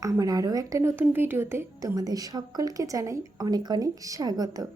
আমার আরও একটা নতুন ভিডিওতে তোমাদের সকলকে জানাই অনেক অনেক স্বাগত।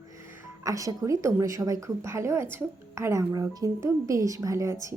আশা করি তোমরা সবাই খুব ভালো আছো আর আমরাও কিন্তু বেশ ভালো আছি।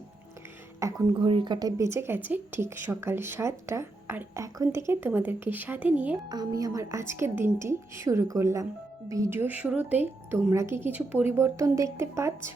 এখন ঘড়ির কাটায় বেঁচে গেছে ঠিক সকাল সাতটা আর এখন থেকে তোমাদেরকে সাথে নিয়ে আমি আমার আজকের দিনটি শুরু করলাম। ভিডিও শুরুতেই তোমরা কি কিছু পরিবর্তন দেখতে পাচ্ছ?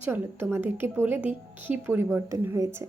চলো তোমাদেরকে বলে দিই কী পরিবর্তন হয়েছে।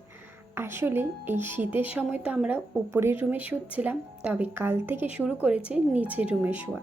আসলে এই শীতের সময় তো আমরা উপরের রুমে শুচ্ছিলাম, তবে কাল থেকে শুরু করেছে নিচের রুমে শোয়া।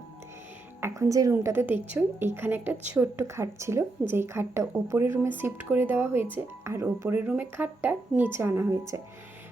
এখন যে রুমটাতে দেখছ এইখানে একটা ছোট্ট খাট ছিল, যেই খাটটা ওপরের রুমে শিফট করে দেওয়া হয়েছে, আর ওপরের রুমে খাটটা নিচে আনা হয়েছে।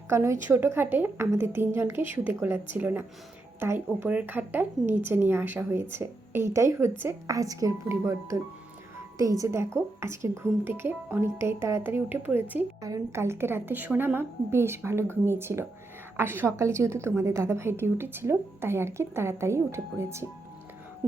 কারণ ওই ছোটো খাটে আমাদের তিনজনকে শুতে কোলাচ্ছিল না, তাই ওপরের খাটটা নিচে নিয়ে আসা হয়েছে। এইটাই হচ্ছে আজকের পরিবর্তন। তো এই যে দেখো, আজকে ঘুম থেকে অনেকটাই তাড়াতাড়ি উঠে পড়েছি, কারণ কালকে রাতে সোনামা বেশ ভালো ঘুমিয়েছিল। আর সকালে যেহেতু তোমাদের দাদাভাই ডিউটি ছিল, তাই আর কি তাড়াতাড়ি উঠে পড়েছি।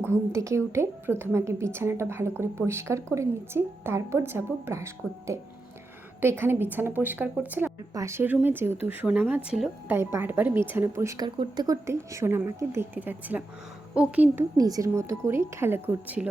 ঘুম থেকে উঠে প্রথমে আগে বিছানাটা ভালো করে পরিষ্কার করে নিচ্ছি, তারপর যাব ব্রাশ করতে। তো এখানে বিছানা পরিষ্কার করছিলাম, আর পাশের রুমে যেহেতু সোনামা ছিল, তাই বারবার বিছানা পরিষ্কার করতে করতে সোনামাকে দেখতে যাচ্ছিলাম। ও কিন্তু নিজের মতো করেই খেলা করছিল।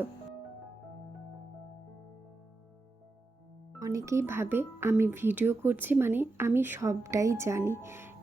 অনেকেই ভাবে, আমি ভিডিও করছি মানে আমি সবটাই জানি।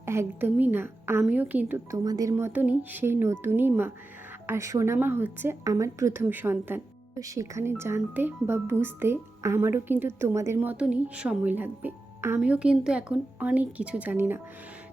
একদমই না। আমিও কিন্তু তোমাদের মতনই সেই নতুনই মা। আর সোনামা হচ্ছে আমার প্রথম সন্তান। তো সেখানে জানতে বা বুঝতে আমারও কিন্তু তোমাদের মতনই সময় লাগবে। আমিও কিন্তু এখন অনেক কিছু জানি না।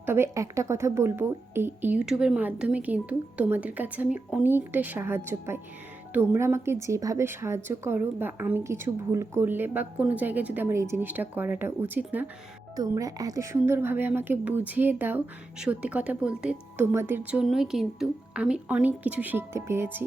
তবে একটা কথা বলব, এই ইউটিউবের মাধ্যমে কিন্তু তোমাদের কাছে আমি অনেকটা সাহায্য পাই। তোমরা আমাকে যেভাবে সাহায্য করো বা আমি কিছু ভুল করলে বা কোনো জায়গায় যদি আমার এই জিনিসটা করাটা উচিত না, তোমরা এত সুন্দরভাবে আমাকে বুঝিয়ে দাও। সত্যি কথা বলতে তোমাদের জন্যই কিন্তু আমি অনেক কিছু শিখতে পেরেছি।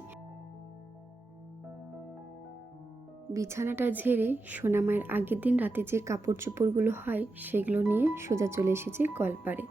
বিছানাটা ঝেড়ে সোনামায়ের আগের দিন রাতে যে কাপড় চোপড়গুলো হয় সেগুলো নিয়ে সোজা চলে এসেছি কলপারে।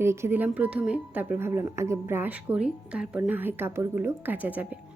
রেখে দিলাম প্রথমে, তারপর ভাবলাম আগে ব্রাশ করি, তারপর না হয় কাপড়গুলো কাচা যাবে।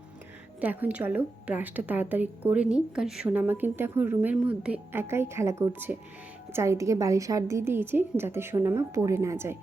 তো এখন চলো ব্রাশটা তাড়াতাড়ি করে নিই, কারণ সোনামা কিন্তু এখন রুমের মধ্যে একাই খেলা করছে। চারিদিকে বালিশ আর দিয়ে দিয়েছি যাতে সোনামা পড়ে না যায়।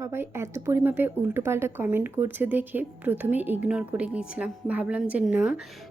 সবাই এত পরিমাপে উল্টোপাল্টা কমেন্ট করছে দেখে প্রথমে ইগনোর করে গিয়েছিলাম। ভাবলাম যে না,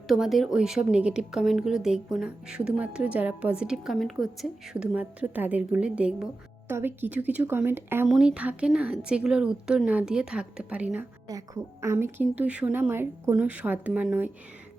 তোমাদের ওই সব নেগেটিভ কমেন্টগুলো দেখব না। শুধুমাত্র যারা পজিটিভ কমেন্ট করছে, শুধুমাত্র তাদেরগুলো দেখব। তবে কিছু কিছু কমেন্ট এমনই থাকে না, যেগুলোর উত্তর না দিয়ে থাকতে পারি না। দেখো, আমি কিন্তু সোনামার কোনো সৎমা নয়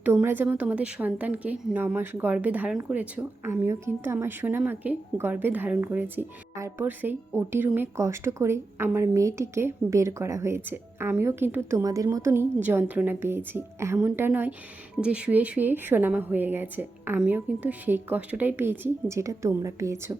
তোমরা যেমন তোমাদের সন্তানকে ন মাস গর্ভে ধারণ করেছ, আমিও কিন্তু আমার সোনামাকে গর্ভে ধারণ করেছি। তারপর সেই ওটি রুমে কষ্ট করে আমার মেয়েটিকে বের করা হয়েছে। আমিও কিন্তু তোমাদের মতনই যন্ত্রণা পেয়েছি। এমনটা নয় যে শুয়ে শুয়ে সোনামা হয়ে গেছে। আমিও কিন্তু সেই কষ্টটাই পেয়েছি, যেটা তোমরা পেয়েছ।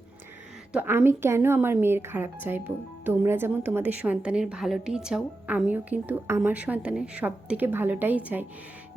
তো আমি কেন আমার মেয়ের খারাপ চাইব? তোমরা যেমন তোমাদের সন্তানের ভালোটিই চাও, আমিও কিন্তু আমার সন্তানের সব থেকে ভালোটাই চাই,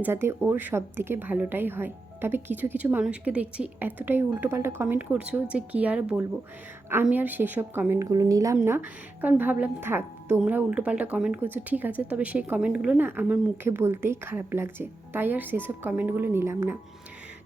যাতে ওর সব থেকে ভালোটাই হয়। তবে কিছু কিছু মানুষকে দেখছি এতটাই উল্টোপাল্টা কমেন্ট করছ যে কী আর বলব? আমি আর সেসব কমেন্টগুলো নিলাম না, কারণ ভাবলাম, থাক, তোমরা উল্টোপাল্টা কমেন্ট করছ, ঠিক আছে। তবে সেই কমেন্টগুলো না আমার মুখে বলতেই খারাপ লাগছে। তাই আর সেসব কমেন্টগুলো নিলাম না।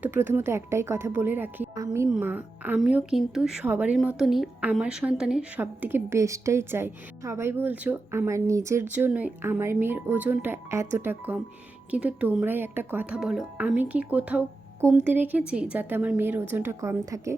তো প্রথমত একটাই কথা বলে রাখি, আমি মা। আমিও কিন্তু সবারই মতনই আমার সন্তানের সব থেকে বেস্টটাই চাই। সবাই বলছো, আমার নিজের জন্যই আমার মেয়ের ওজনটা এতটা কম। কিন্তু তোমরাই একটা কথা বলো, আমি কি কোথাও কমতে রেখেছি যাতে আমার মেয়ের ওজনটা কম থাকে?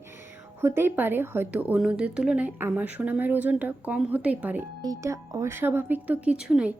হতেই পারে, হয়তো অন্যদের তুলনায় আমার সোনামায়ের ওজনটা কম হতেই পারে। এইটা অস্বাভাবিক তো কিছু নয়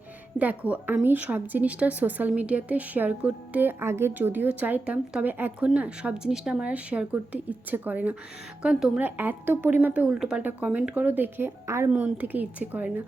দেখো, আমি সব জিনিসটা সোশ্যাল মিডিয়াতে শেয়ার করতে আগে যদিও চাইতাম, তবে এখন না সব জিনিসটা আমার আর শেয়ার করতে ইচ্ছে করে না। কারণ তোমরা এত পরিমাপে উল্টোপাল্টা কমেন্ট করো দেখে আর মন থেকে ইচ্ছে করে না।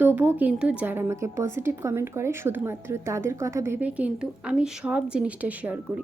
তবুও কিন্তু যারা আমাকে পজিটিভ কমেন্ট করে, শুধুমাত্র তাদের কথা ভেবেই কিন্তু আমি সব জিনিসটা শেয়ার করি।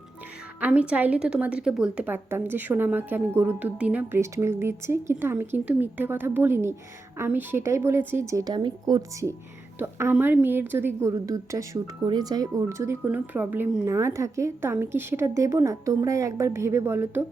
আমি চাইলে তো তোমাদেরকে বলতে পারতাম যে সোনামাকে আমি গরুর দুধ দিই না ব্রেস্ট মিল্ক দিচ্ছি। কিন্তু আমি কিন্তু মিথ্যে কথা বলিনি। আমি সেটাই বলেছি যেটা আমি করছি। তো আমার মেয়ের যদি গরুর দুধটা শ্যুট করে যায়, ওর যদি কোনো প্রবলেম না থাকে, তো আমি কি সেটা দেবো না? তোমরাই একবার ভেবে বলো তো।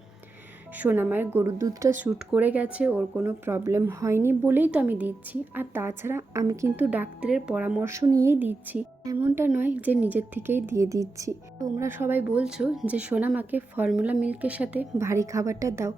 সোনামায়ের গরুর দুধটা শ্যুট করে গেছে, ওর কোনো প্রবলেম হয়নি বলেই তো আমি দিচ্ছি। আর তাছাড়া আমি কিন্তু ডাক্তারের পরামর্শ নিয়েই দিচ্ছি। এমনটা নয় যে নিজের থেকেই দিয়ে দিচ্ছি। তোমরা সবাই বলছো যে সোনামাকে ফর্মুলা মিল্কের সাথে ভারী খাবারটা দাও।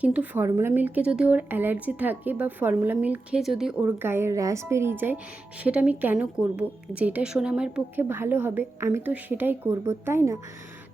কিন্তু ফর্মুলা মিল্কে যদি ওর অ্যালার্জি থাকে বা ফর্মুলা মিল্ক খেয়ে যদি ওর গায়ের র্যাশ বেরিয়ে যায়, সেটা আমি কেন করব? যেটা সোনামায়ের পক্ষে ভালো হবে, আমি তো সেটাই করব, তাই না?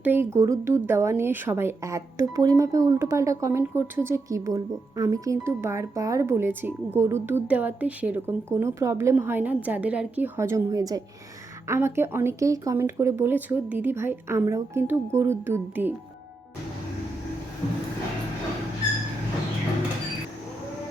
তো এই গরুর দুধ দেওয়া নিয়ে সবাই এত পরিমাপে উল্টোপাল্টা কমেন্ট করছ যে কি বলব? আমি কিন্তু বারবার বলেছি, গরুর দুধ দেওয়াতে সেরকম কোনো প্রবলেম হয় না, যাদের আর কি হজম হয়ে যায়। আমাকে অনেকেই কমেন্ট করে বলেছ, দিদি ভাই, আমরাও কিন্তু গরুর দুধ দিই।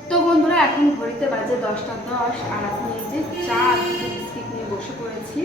তো বন্ধুরা, এখন ঘড়িতে বাজে দশটা দশ, আর এখন এই যে চা বিস্কিট নিয়ে বসে পড়েছি।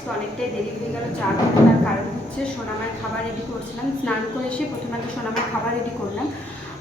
আজকে অনেকটাই দেরি হয়ে গেল চা তার কারণ হচ্ছে সোনামার খাবার রেডি করছিলাম। স্নান করে এসে প্রথমে আগে সোনামার খাবার রেডি করলাম।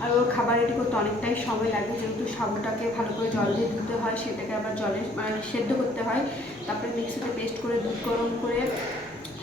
আর ওর খাবার রেডি করতে অনেকটাই সময় লাগে, যেহেতু সাবুটাকে ভালো করে জল দিয়ে ধুতে হয়, সেটাকে আবার জলে মানে সেদ্ধ করতে হয়। তারপরে মিক্সিতে পেস্ট করে দুধ গরম করে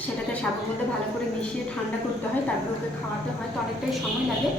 সেটাকে সাবুর মধ্যে ভালো করে মিশিয়ে ঠান্ডা করতে হয়, তারপরে ওকে খাওয়াতে হয়। তো অনেকটাই সময় লাগে।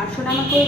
আর সোনা আমাকে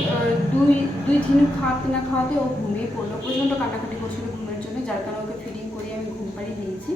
দুই দুই ঝিনুক খাওয়াতে না খাওয়াতে ও ঘুমিয়ে পড়ল। প্রচণ্ড কান্নাকাটি করছিল ঘুমের জন্য, যার কারণে ওকে ফিডিং করে আমি ঘুম পাড়িয়ে দিয়েছি।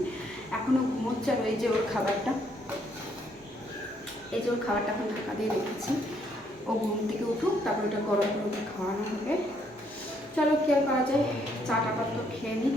এখনও ঘুমোচ্ছে এই যে ওর খাবারটা। এই যে ওর খাবারটা এখন ঢাকা দিয়ে রেখেছি। ও ঘুম থেকে উঠুক, তারপর ওটা গরম করে খাওয়ানো হবে। চলো কি আর করা যায়, চাটা তো খেয়ে নিই।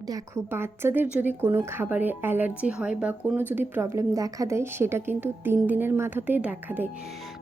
দেখো, বাচ্চাদের যদি কোনো খাবারে অ্যালার্জি হয় বা কোনো যদি প্রবলেম দেখা দেয়, সেটা কিন্তু তিন দিনের মাথাতেই দেখা দেয়।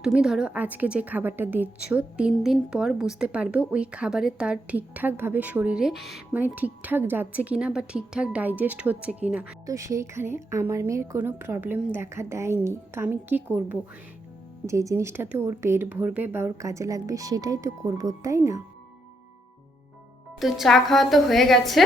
তুমি ধরো আজকে যে খাবারটা দিচ্ছ, তিন দিন পর বুঝতে পারবে ওই খাবারে তার ঠিকঠাকভাবে শরীরে মানে ঠিকঠাক যাচ্ছে কি না বা ঠিকঠাক ডাইজেস্ট হচ্ছে কি না তো সেইখানে আমার মেয়ের কোনো প্রবলেম দেখা দেয়নি। তো আমি কি করব? যে জিনিসটাতে ওর পেট ভরবে বা ওর কাজে লাগবে, সেটাই তো করব, তাই না? তো চা খাওয়া তো হয়ে গেছে,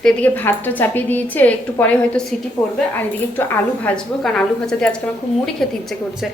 তো এদিকে ভাতটা চাপিয়ে দিয়েছে, একটু পরে হয়তো সিটি পড়বে, আর এদিকে একটু আলু ভাজবো, কারণ আলু ভাজাতে আজকে আমার খুব মুড়ি খেতে ইচ্ছে করছে।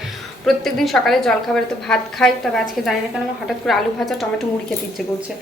প্রত্যেকদিন সকালে জলখাবারে তো ভাত খাই, তবে আজকে জানি না কেন আমার হঠাৎ করে আলু ভাজা, টমেটো মুড়ি খেতে ইচ্ছে করছে।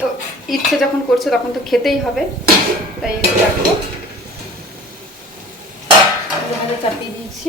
তো ইচ্ছে যখন করছে তখন তো খেতেই হবে, তাই দেখো আলু ভাজা চাপিয়ে দিয়েছি।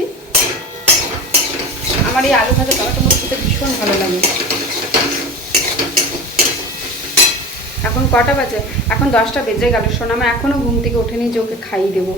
আমার এই আলু ভাজা, টমেটো মুড়ি খেতে ভীষণ ভালো লাগে। এখন কটা বাজে? এখন দশটা বেজে গেল। সোনামা এখনও ঘুম থেকে ওঠেনি, যে ওকে খাইয়ে দেবো।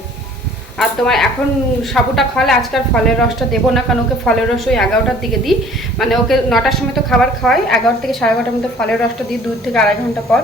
আর তোমার এখন সাবুটা খাওয়ালে আজকাল ফলের রসটা দেবো না, কারণ ওকে ফলের রস ওই এগারোটার দিকে দিই। মানে ওকে নটার সময় তো খাবার খাওয়াই এগারো থেকে সাড়ে এগারোটার মধ্যে ফলের রসটা দিই দুধ থেকে আড়াই ঘণ্টা পর।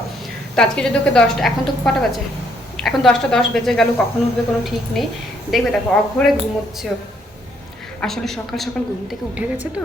তো আজকে যদি ওকে দশটা, এখন তো কটা বাজে? এখন দশটা দশ বেজে গেল, কখন উঠবে কোনো ঠিক নেই। দেখবে দেখো, অঘরে ঘুমোচ্ছে। আসলে সকাল সকাল ঘুম থেকে উঠে গেছে তো?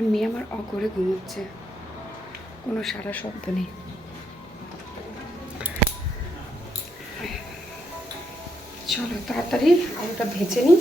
এখন মেয়ে আমার অকরে ঘুমোচ্ছে। কোনো সারা শব্দ নেই। চলো তাড়াতাড়ি আলুটা ভেজে নিই।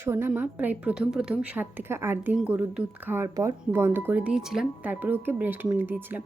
সোনামা প্রায় প্রথম প্রথম সাত থেকে আট দিন গরুর দুধ খাওয়ার পর বন্ধ করে দিয়েছিলাম, তারপরে ওকে ব্রেস্ট মিল্ক দিয়েছিলাম।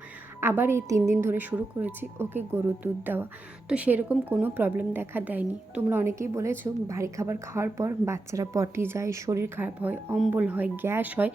আবার এই তিন দিন ধরে শুরু করেছি ওকে গরুর দুধ দেওয়া। তো সেরকম কোনো প্রবলেম দেখা দেয়নি। তোমরা অনেকেই বলেছ, ভারী খাবার খাওয়ার পর বাচ্চারা পটি যায়, শরীর খারাপ হয়, অম্বল হয়, গ্যাস হয়।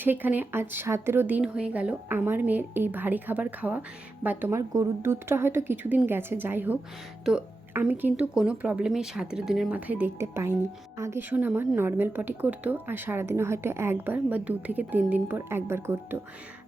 সেখানে আজ সতেরো দিন হয়ে গেল আমার মেয়ের এই ভারী খাবার খাওয়া বা তোমার গরুর দুধটা হয়তো কিছুদিন গেছে, যাই হোক। তো আমি কিন্তু কোনো প্রবলেমে সতেরো দিনের মাথায় দেখতে পাইনি। আগে শোন আমার নর্মাল পটি করতো আর সারাদিনে হয়তো একবার বা দু থেকে তিন দিন পর একবার করতো।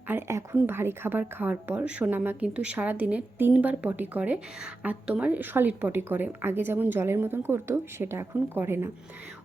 আর এখন ভারী খাবার খাওয়ার পর সোনামা কিন্তু সারাদিনে তিনবার পটি করে আর তোমার সলিড পটি করে। আগে যেমন জলের মতন করতো, সেটা এখন করে না।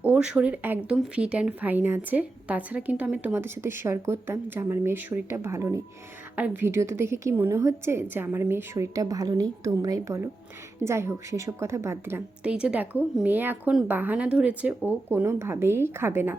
ওর শরীর একদম ফিট অ্যান্ড ফাইন আছে। তাছাড়া কিন্তু আমি তোমাদের সাথে শেয়ার করতাম যে আমার মেয়ের শরীরটা ভালো নেই। আর ভিডিওতে দেখে কি মনে হচ্ছে যে আমার মেয়ের শরীরটা ভালো নেই? তোমরাই বলো। যাই হোক, সেসব কথা বাদ দিলাম। তো এই যে দেখো, মেয়ে এখন বাহানা ধরেছে, ও কোনোভাবেই খাবে না।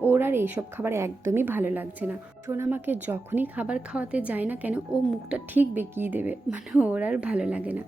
ওর আর এইসব খাবার একদমই ভালো লাগছে না। সোনামাকে যখনই খাবার খাওয়াতে যায় না কেন, ও মুখটা ঠিক বেঁকিয়ে দেবে মানে ওর আর ভালো লাগে না।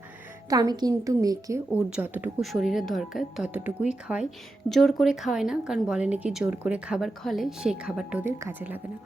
তো আমি কিন্তু মেয়েকে ওর যতটুকু শরীরের দরকার ততটুকুই খাওয়াই। জোর করে খাওয়াই না, কারণ বলে নাকি জোর করে খাবার খাওয়ালে সেই খাবারটা ওদের কাজে লাগে না।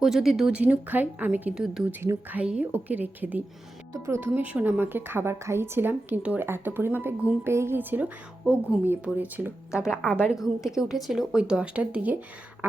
ও যদি দু ঝিনুক খায়, আমি কিন্তু দু ঝিনুক খাইয়ে ওকে রেখে দিই। তো প্রথমে সোনামাকে খাবার খাইয়েছিলাম, কিন্তু ওর এত পরিমাপে ঘুম পেয়ে গিয়েছিল, ও ঘুমিয়ে পড়েছিল। তারপর আবার ঘুম থেকে উঠেছিল ওই দশটার দিকে।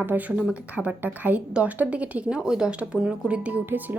আবার সোনামাকে খাবারটা খাই, দশটার দিকে ঠিক না, ওই দশটা পনেরো কুড়ির দিকে উঠেছিল।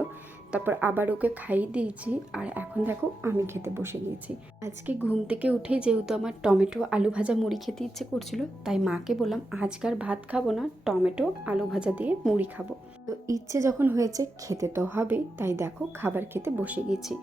তারপর আবার ওকে খাইয়ে দিয়েছি। আর এখন দেখো আমি খেতে বসে গিয়েছি। আজকে ঘুম থেকে উঠে যেহেতু আমার টমেটো আলু ভাজা মুড়ি খেতে ইচ্ছে করছিল, তাই মাকে বললাম আজকার ভাত খাব না, টমেটো, আলু ভাজা দিয়ে মুড়ি খাব। তো ইচ্ছে যখন হয়েছে, খেতে তো হবে, তাই দেখো খাবার খেতে বসে গেছি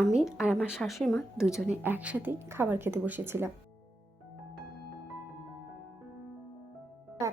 আমি আর আমার শাশুড়ি মা দুজনে একসাথেই খাবার খেতে বসেছিলাম।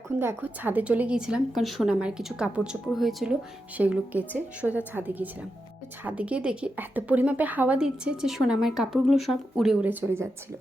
এখন দেখো ছাদে চলে গিয়েছিলাম, কারণ সোনামার কিছু কাপড় চোপড় হয়েছিল, সেগুলো কেচে সোজা ছাদে গিয়েছিলাম। ছাদে গিয়ে দেখি এত পরিমাপে হাওয়া দিচ্ছে যে সোনামার কাপড়গুলো সব উড়ে উড়ে চলে যাচ্ছিল।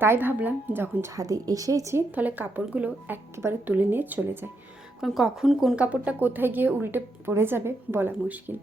তাই ভাবলাম, যখন ছাদে এসেইছি তাহলে কাপড়গুলো একেবারে তুলে নিয়ে চলে যায় কারণ কখন কোন কাপড়টা কোথায় গিয়ে উল্টে পড়ে যাবে বলা মুশকিল।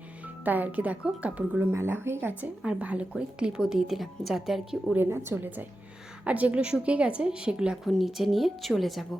তাই আর কি দেখো, কাপড়গুলো মেলা হয়ে গেছে, আর ভালো করে ক্লিপও দিয়ে দিলাম, যাতে আর কি উড়ে না চলে যায়। আর যেগুলো শুকিয়ে গেছে, সেগুলো এখন নিচে নিয়ে চলে যাব।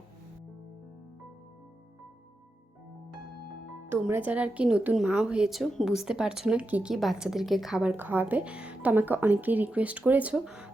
তোমরা যারা আর কি নতুন মা হয়েছো, বুঝতে পারছ না কী কী বাচ্চাদেরকে খাবার খাওয়াবে। তো আমাকে অনেকেই রিকোয়েস্ট করেছ।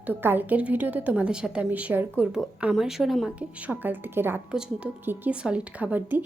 তো কালকের ভিডিওতে তোমাদের সাথে আমি শেয়ার করব, আমার সোনা মাকে সকাল থেকে রাত পর্যন্ত কী কী সলিড খাবার দিই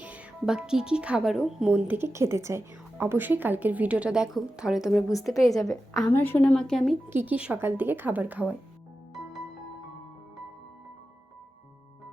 বা কী কী খাবারও মন থেকে খেতে চাই। অবশ্যই কালকের ভিডিওটা দেখো, তাহলে তোমরা বুঝতে পেরে যাবে। আমার সোনা মাকে আমি কী কী সকাল থেকে খাবার খাওয়াই।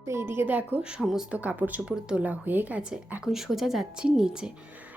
তো এইদিকে দেখো সমস্ত কাপড় চোপড় তোলা হয়ে গেছে। এখন সোজা যাচ্ছি নিচে।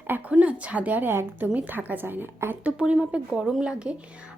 এখন না ছাদে আর একদমই থাকা যায় না। এত পরিমাপে গরম লাগে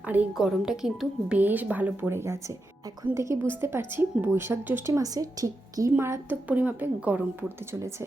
আর এই গরমটা কিন্তু বেশ ভালো পড়ে গেছে। এখন থেকে বুঝতে পারছি বৈশাখ জ্যৈষ্ঠী মাসে ঠিক কী মারাত্মক পরিমাপে গরম পড়তে চলেছে।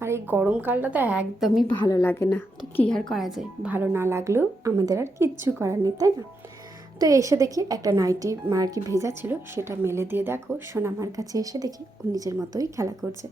আর এই গরমকালটা তো একদমই ভালো লাগে না। তো কী আর করা যায়? ভালো না লাগলেও আমাদের আর কিচ্ছু করার নেই, তাই না? তো এসে দেখি একটা নাইটি মার কি ভেজা ছিল, সেটা মেলে দিয়ে দেখো। সোনা মার কাছে এসে দেখি ও নিজের মতোই খেলা করছে।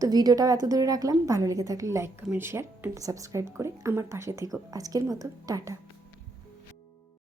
তো ভিডিওটাও এত দূরে রাখলাম, ভালো লেগে থাকলে like comment share and subscribe করে আমার পাশে থেকো। আজকের মতো, টাটা।